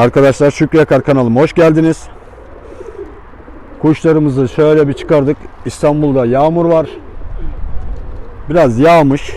Arkadaşlar Şükrü Yakar kanalıma hoş geldiniz. Kuşlarımızı şöyle bir çıkardık. İstanbul'da yağmur var. Biraz yağmış.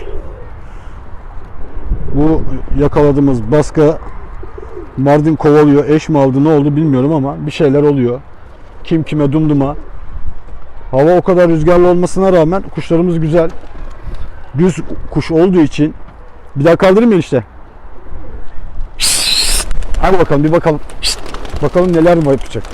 Bu yakaladığımız baska Mardin kovalıyor. Eş mi aldı ne oldu bilmiyorum ama bir şeyler oluyor. Kim kime dumduma. Hava o kadar rüzgarlı olmasına rağmen kuşlarımız güzel. Düz kuş olduğu için bir daha kaldırayım mı işte? Hadi bakalım bir bakalım. Bakalım neler mi yapacak.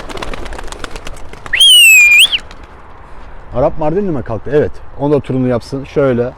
Arap Mardinli mi kalktı? Evet. Onu da turunu yapsın. Şöyle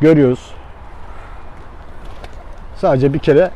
görüyoruz. Sadece bir kere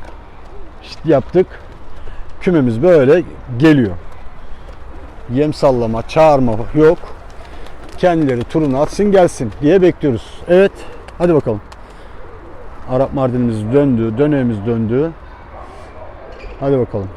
şit yaptık. Kümemiz böyle geliyor. Yem sallama, çağırma yok. Kendileri turunu atsın gelsin diye bekliyoruz. Evet. Hadi bakalım. Arap Mardinimiz döndü. Döneğimiz döndü. Hadi bakalım.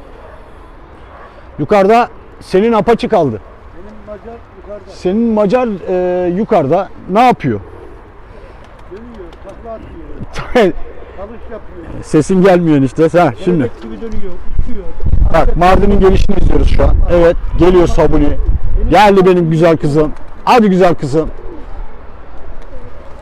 Yukarıda senin apaçı kaldı. Benim Macar yukarıda Senin Macar e, yukarıda ne yapıyor? dönüyor, takla atıyor, dalış yapıyor. Sesin gelmiyor işte. Ha, şimdi. Kelebek gibi dönüyor, uçuyor. Bak Mardin'in gelişini izliyoruz şu an. Evet geliyor Sabuni. Geldi benim güzel kızım. Hadi güzel kızım.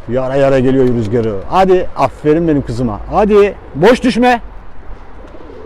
Yara yara geliyor rüzgarı. Hadi aferin benim kızıma. Hadi boş düşme.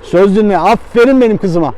Söz dinle. Aferin benim kızıma.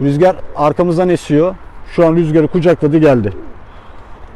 Rüzgar arkamızdan esiyor. Şu an rüzgarı kucakladı geldi.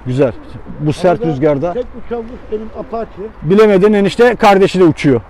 Güzel. Bu sert Arada rüzgarda Tek uçan kuş benim Apache. bilemedin enişte kardeşi de uçuyor.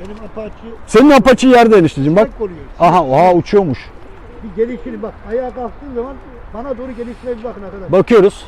Benim Apache Senin apaçı yerde enişteciğim bak. Aha oha uçuyormuş. Bir gelişini bak, ayağa kalktığı zaman bana doğru gelişine bir bakın arkadaşlar. Bakıyoruz.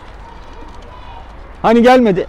Hani gelmedi.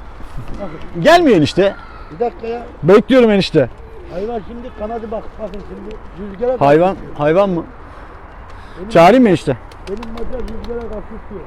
Bakın, Gelmiyor enişte. bir dakika ya. Bekliyorum enişte. Hayvan şimdi kanadı bak, bakın şimdi rüzgara Hayvan, karşı uçuyor. hayvan mı? Benim, Çağırayım mı enişte? benim Macar rüzgara karşı uçuyor.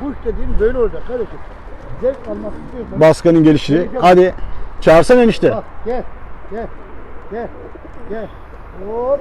Kuş dediğin böyle olacak kardeşim. Zevk almak istiyorsan Baskanın gelişi. Hadi. Çağırsan enişte. bak gel, gel, gel, gel. Hop.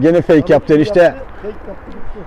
Gene fake yaptı enişte. Yaptı, Fake yaptı gitti.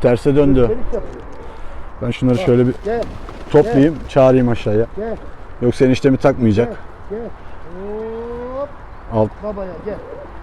Terse döndü. Ben şunları şöyle bir Gel, toplayayım. Çağırayım aşağıya. gel, Yoksa eniştemi takmayacak. gel. Hop. Al. Babaya gel.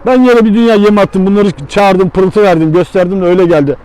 Ben yere bir dünya yem attım. Bunları çağırdım, pırıltı verdim, gösterdim de öyle geldi.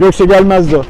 Yoksa gelmezdi o.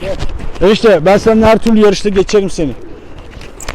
Gel. Enişte ben seninle her türlü yarışta geçerim seni.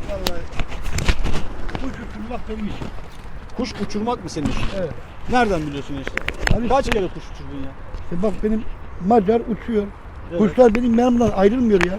Vallahi. Kuş uçurmak benim işim. Kuş uçurmak mı senin işin? Evet. Nereden biliyorsun enişte? Hani Kaç kere kuş uçurdun ya? işte bak benim Macar uçuyor. Evet. Kuşlar benim yanımdan ayrılmıyor ya.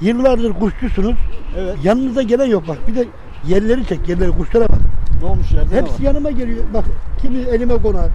Yıllardır kuşçusunuz. Evet. Yanınıza gelen yok bak. Bir de yerleri çek, yerleri kuşlara bak. Ne olmuş yerde ne var? Hepsi yanıma geliyor. Bak kimi elime konar.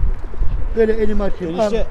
Böyle elimi açayım. al. Enişte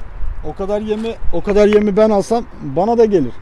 o kadar yemi o kadar yemi ben alsam bana da gelir.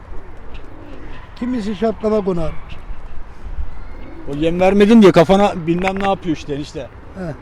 Kimisi şaplama konar. O yem vermedin diye kafana bilmem ne yapıyor işte enişte. He.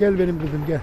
Gel benim kızım gel.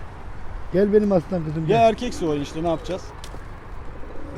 Gel benim aslan kızım Ya gel. erkekse o enişte ne yapacağız?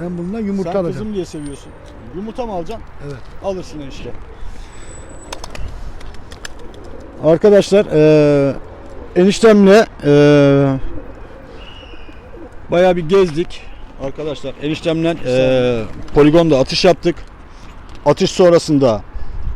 Ben bundan yumurta Sen alacağım. kızım diye seviyorsun. Yumurta mı alacaksın? Evet. Alırsın enişte. Arkadaşlar eee eniştemle eee bayağı bir gezdik. Arkadaşlar eniştemle eee poligonda atış yaptık. Atış sonrasında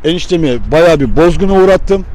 eniştemi bayağı bir bozguna uğrattım.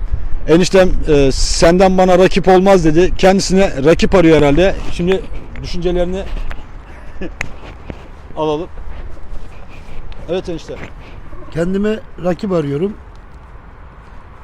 Eniştem eee, senden bana rakip olmaz dedi. Kendisine rakip arıyor herhalde. Şimdi düşüncelerini alalım. Evet enişte. Kendime rakip arıyorum.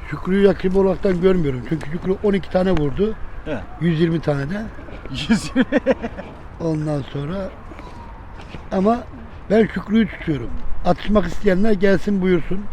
Şükrü'yü rakip olaraktan görmüyorum. Çünkü Şükrü 12 tane vurdu. He. 120 tane de. 120. Ondan sonra ama ben Şükrü'yü tutuyorum. Atışmak isteyenler gelsin buyursun.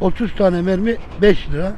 30 tane mermi 5 lira.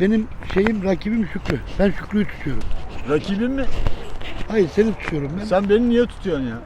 Benim şeyim rakibim Şükrü. Ben Şükrü'yü tutuyorum. Rakibin mi? Hayır seni tutuyorum ben. Sen beni niye tutuyorsun ya?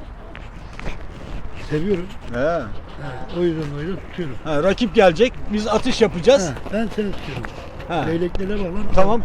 Seviyorum. He. Ha, o yüzden o yüzden tutuyorum. Ha, rakip gelecek. Biz atış yapacağız. Ha, ben seni tutuyorum. Ha. Leyleklere lan. Tamam.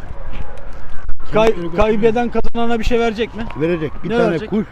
Kay, kaybeden kazanana bir şey verecek mi? Verecek. Bir Ne tane verecek? kuş.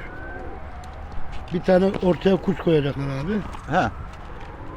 Bir tane ortaya kuş koyacaklar abi. He.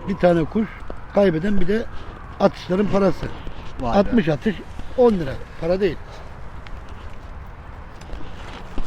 Bir tane kuş. Kaybeden bir de atışların parası. Vay be. 60 atış 10 lira. Para değil.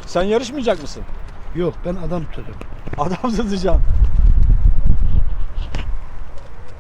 Sen yarışmayacak mısın? Yok ben adam tutacağım. Adam satacaksın.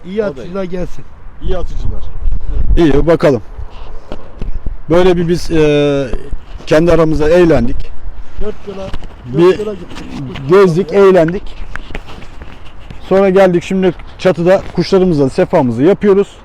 İyi atıcılar gelsin. İyi atıcılar. İyi bakalım. Böyle bir biz e, kendi aramızda eğlendik. Dört yola, Bir- dört yola gittik. Gezdik, eğlendik. Sonra geldik şimdi çatıda kuşlarımızla sefamızı yapıyoruz.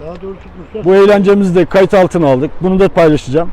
Daha doğrusu kuşlar Bu eğlencemizi de kayıt altına aldık. Bunu da paylaşacağım.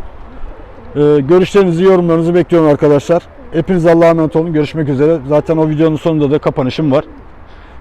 Ee, görüşlerinizi, yorumlarınızı bekliyorum arkadaşlar. Hepiniz Allah'a emanet olun. Görüşmek üzere. Zaten o videonun sonunda da kapanışım var.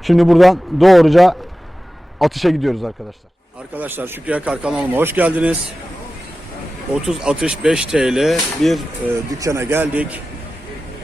Şimdi buradan doğruca atışa gidiyoruz arkadaşlar. Arkadaşlar Şükrü Akar kanalıma hoş geldiniz. 30 atış 5 TL bir e, dükkana geldik.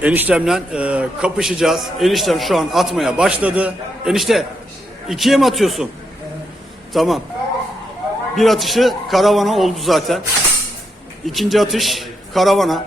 Eniştemle e, kapışacağız. Eniştem şu an atmaya başladı. Enişte ikiye mi atıyorsun? Tamam. Bir atışı karavana oldu zaten. İkinci atış karavana.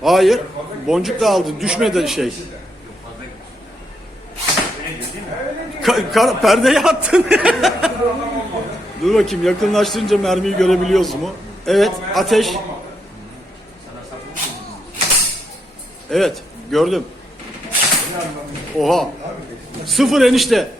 Hayır. Boncuk da aldı. Düşmedi şey. Ka- kar- perdeyi attın. Dur bakayım yakınlaştırınca mermiyi görebiliyoruz mu? Evet ateş. Evet gördüm. Oha. Sıfır enişte.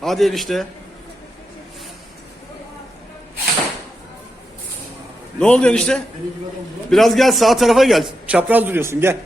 Hadi enişte. Ne oldu enişte? Biraz gel sağ tarafa gel. Çapraz duruyorsun gel.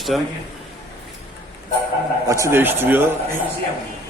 Eniştem açı değiştiriyor.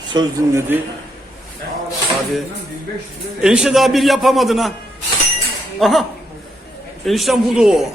Söz dinledi. Hadi. Enişte daha bir yapamadın ha. Aha. Enişten vurdu o.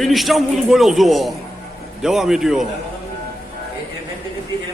Enişten vurdu gol oldu o. Devam ediyor.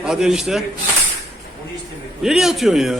Hadi enişte. Nereye atıyorsun ya?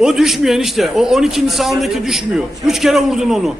O düşmüyor enişte. O 12. sağındaki düşmüyor. Üç kere vurdun onu.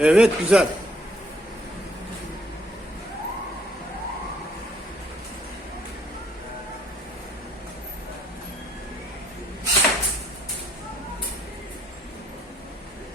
Evet güzel.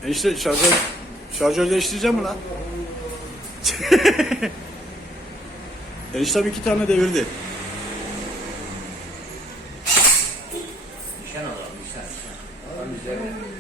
Enişte şarjör, şarjör değiştireceğim mi lan? Eniştem iki tane devirdi.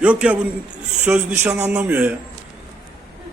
Yok ya bu söz nişan anlamıyor ya.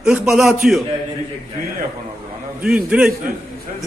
Ihbala atıyor. Düğün yapın o zaman. Düğün direkt düğün.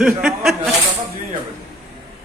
Nişan anlamayan adama düğün yapın.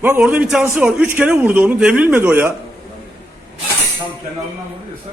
Bak orada bir tanesi var. Üç kere vurdu onu. Devrilmedi o ya. Tam kenarından vuruyorsa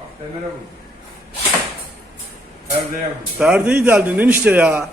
bak demire vurdu. Perdeye vurdu. Perdeyi deldin enişte ya.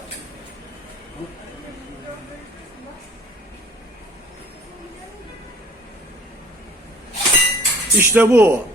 İşte bu.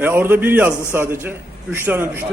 E orada bir yazdı sadece. Üç tane düştü.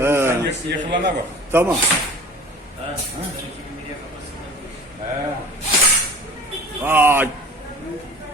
Bazen. Tamam. He. Aa,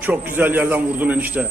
çok güzel yerden vurdun enişte.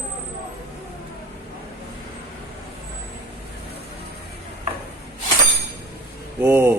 Oo.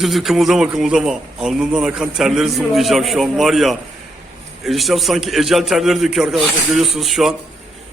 Dur dur kımıldama kımıldama. Alnından akan terleri zoomlayacağım şu an var ya. Eniştem sanki ecel terleri döküyor arkadaşlar görüyorsunuz şu an.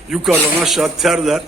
Yukarıdan aşağı terler.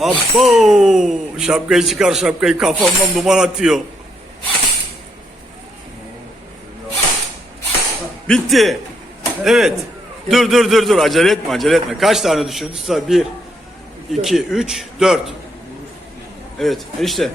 Abo! Şapkayı çıkar şapkayı kafamdan duman atıyor. Bitti. Evet. Dur dur dur dur acele etme acele etme. Kaç tane düşürdü? Sa- Bir, iki, üç, dört. Evet enişte.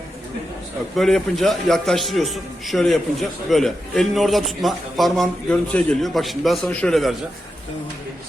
Bak böyle yapınca yaklaştırıyorsun. Şöyle yapınca böyle. Elini orada tutma. Parmağın görüntüye geliyor. Bak şimdi ben sana şöyle vereceğim.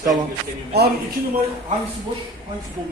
Tamam. Abi iki numara hangisi boş? Hangisi dolu?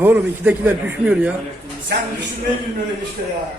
Oğlum ikidekiler düşmüyor ya. Sen düşünmeyi bilmiyorsun işte ya.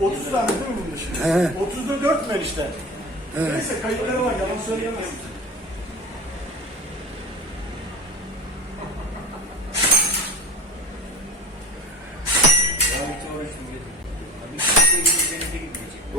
30 tane değil mi bunun şimdi? He. 30'da 4 mü işte? Evet. Neyse kayıtları var yalan söyleyemez.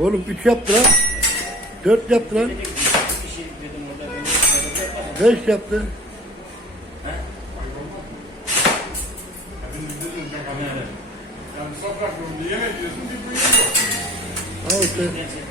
Oğlum 3 yaptı lan. 4 yaptı lan. 5 yaptı. Yani safrak yolunu yemek yiyorsun, bir buyuruyor. Al işte.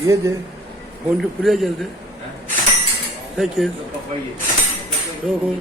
7. Boncuk buraya geldi. 8. 9.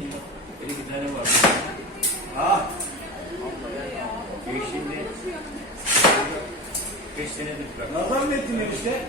5 senedir bırak. Nazar mı ettin işte?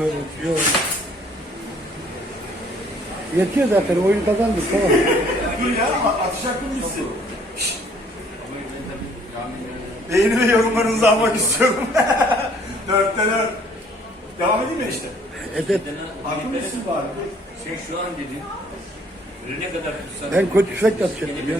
Evet, yok. Yetiyor zaten, oyun kazandık, tamam. Dur ya, atış hakkın bitsin. Beğeni ve yorumlarınızı almak istiyorum. Dörtte dört. Devam edeyim mi işte? Edep. Hakkım bitsin bari. Sen şu an dedin. Ölene kadar tutsan. Ben koç tüfek atacaktım ya.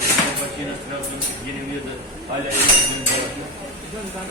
Fenerbahçe'ye Trabzon yeniliyordu. Hala yeniliyordu.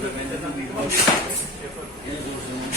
Böyle benden de büyük var. En zor zaman.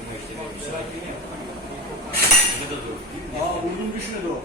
Ama işte bir sakin ya. Ne kadar zor değil mi? Aa vurdum düşünedi o.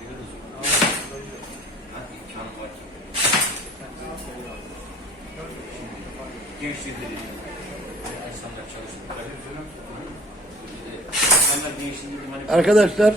Ne kadar zor. Hadi imkanı var ki. İnsanlar hani Arkadaşlar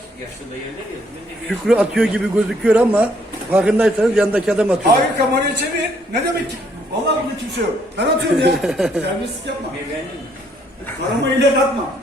Şükrü atıyor gibi gözüküyor ama farkındaysanız yanındaki adam atıyor. Hayır kamerayı çevir. Ne demek ki? Vallahi burada kimse yok. Ben atıyorum ya. Serbestlik yapma. Karama ile atma.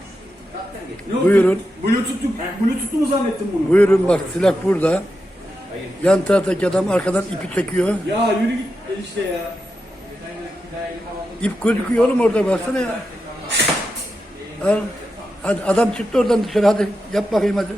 Ne? Buyurun. Bluetooth'u, Bluetooth'u mu zannettin bunu? Buyurun bak silah burada. Yan taraftaki adam arkadan ipi çekiyor. Ya yürü git enişte ya. İp gözüküyor oğlum orada baksana ya. Al. Hadi adam çıktı oradan dışarı hadi yap bakayım hadi.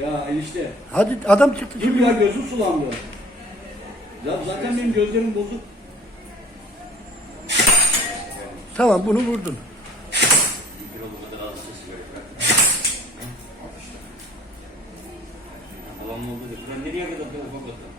Ya enişte. Hadi adam çıktı Dur ya şimdi. gözüm sulandı. Ya zaten benim gözlerim bozuk. Tamam bunu vurdun. Nereye kadar da ufak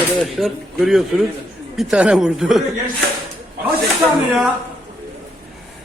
Arkadaşlar görüyorsunuz bir tane vurdu. Kaç tane ya?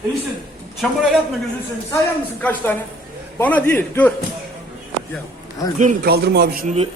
Enişte çamura yatma gözünü seveyim. Sayar mısın kaç tane? Bana değil dur. Ya, Dur kaldırma abi şunu bir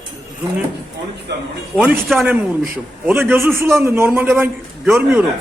zoomlayayım. 12 tane 12. 12 tane mi vurmuşum? O da gözüm sulandı. Normalde ben görmüyorum.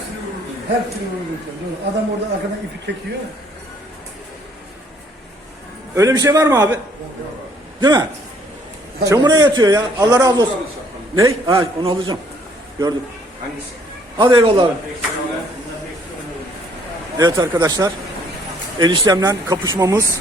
Hepsini vurdu. Adam orada arkadan ipi çekiyor. Öyle bir şey var mı abi? Değil mi? Çamura yatıyor ya. Allah razı olsun. Ne? Ha onu alacağım. Gördüm. Hangisi? Hadi eyvallah abi. Evet arkadaşlar. El işlemden kapışmamız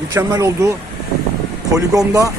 mükemmel oldu. Poligonda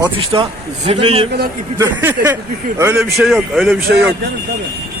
atışta zirveyim. Öyle bir şey yok. Öyle bir şey yok.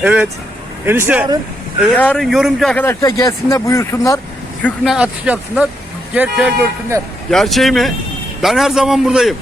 Evet. Enişte. Yarın, Evet. yarın yorumcu arkadaşlar gelsinler buyursunlar. Şükrüne atış yapsınlar. Gerçeği görsünler. Gerçeği mi? Ben her zaman buradayım.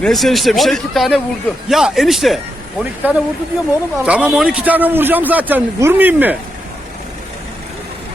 Neyse işte bir şey. 12 tane vurdu. Ya enişte 12 tane vurdu diyor mu oğlum? Allah Tamam 12 tane vuracağım zaten. Vurmayayım mı?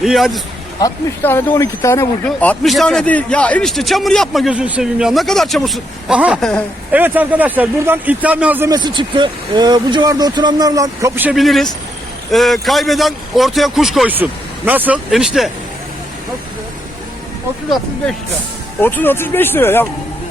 İyi hadi. 60 tane de 12 tane vurdu. 60 Yeter. tane değil. Ya enişte çamur yapma gözünü seveyim ya. Ne kadar çamursun. Aha. evet arkadaşlar buradan iddia malzemesi çıktı. Ee, bu civarda oturanlarla kapışabiliriz. Ee, kaybeden ortaya kuş koysun. Nasıl enişte? 30 65 lira. 30-35 lira ya.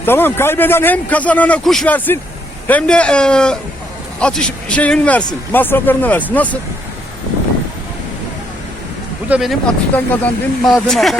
Tamam kaybeden hem kazanana kuş versin hem de e, atış şeyini versin. Masraflarını versin. Nasıl? Bu da benim atıştan kazandığım malzeme.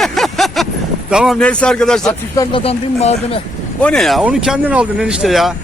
Tamam neyse arkadaşlar. atıştan kazandığım malzeme. O ne ya? Onu kendin aldın enişte ya.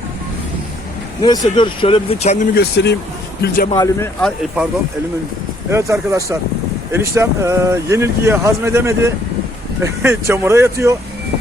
Neyse dur şöyle bir de kendimi göstereyim. Gül cemalimi. Ay e, pardon elim önüm. Evet arkadaşlar. Eniştem e, yenilgiyi hazmedemedi. Çamura yatıyor.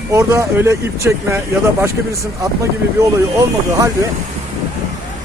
Orada öyle ip çekme ya da başka birisinin atma gibi bir olayı olmadığı halde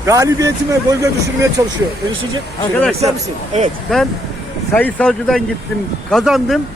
galibiyetime golge düşürmeye çalışıyor. Enişteciğim. Arkadaşlar. misin? Evet. Ben sayısalcıdan gittim, kazandım.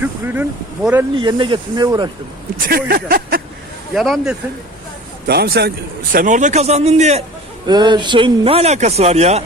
Şükrü'nün moralini yerine getirmeye uğraştım. O yüzden. Yalan desin. Tamam sen sen orada kazandın diye e, şeyin ne alakası var ya?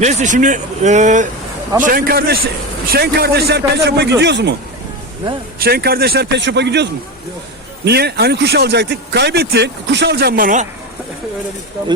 Neyse şimdi e, Ama Şen kardeş Şen kardeşler 12 tane Pet Shop'a vurdu. gidiyoruz mu? Ne? Şen kardeşler Pet Shop'a gidiyoruz mu? Niye? Hani kuş alacaktık. Kaybettin. Kuş alacağım bana.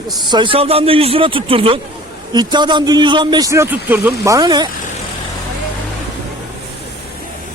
E, sayısaldan da 100 lira tutturdun. İddiadan dün 115 lira tutturdun. Bana ne?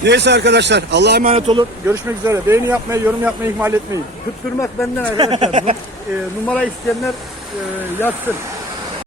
Neyse arkadaşlar Allah'a emanet olun. Görüşmek üzere. Beğeni yapmayı, yorum yapmayı ihmal etmeyin. Tutturmak benden arkadaşlar. E, numara isteyenler e, yazsın.